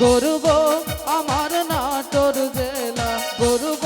গর্ব আমার নাটোর জেলা। গর্ব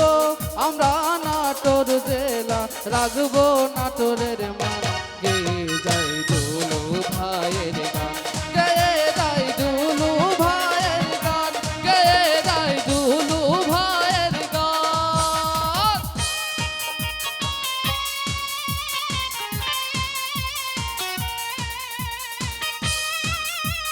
আমরা নাটোর জেলা। রাখব নাটোরের মান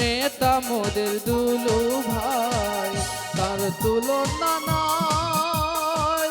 নেতা মোদের দুলু ভাই, তার তুলনা নাই।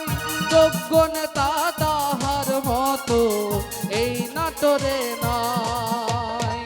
যোগ্য নেতা তাহার মতো এই নাটোরে নাই।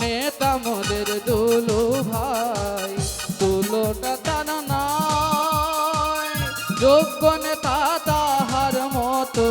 নেতা মোদের দুলু ভাই, তুলোটা টানা নাই। যোগ্য নেতা তাহার মতো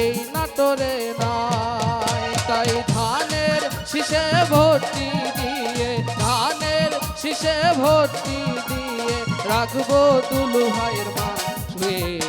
এই নাটরে নাই। তাই ধানের শীষে ভর্তি দিয়ে, ধানের শীষে ভর্তি দিয়ে রাখব দুলু ভাইয়ের মা ছুঁয়ে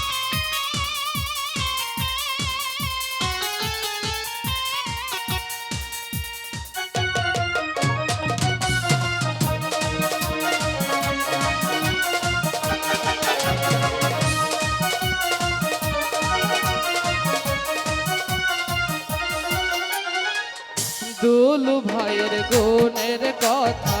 দুলু ভাইয়ের গুণের কথা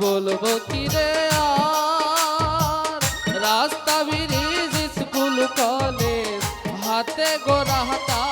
বলব কি রে রাস্তা ব্রিজ, স্কুল, কলেজ, হাতে গোড়া হাতা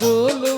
দুলু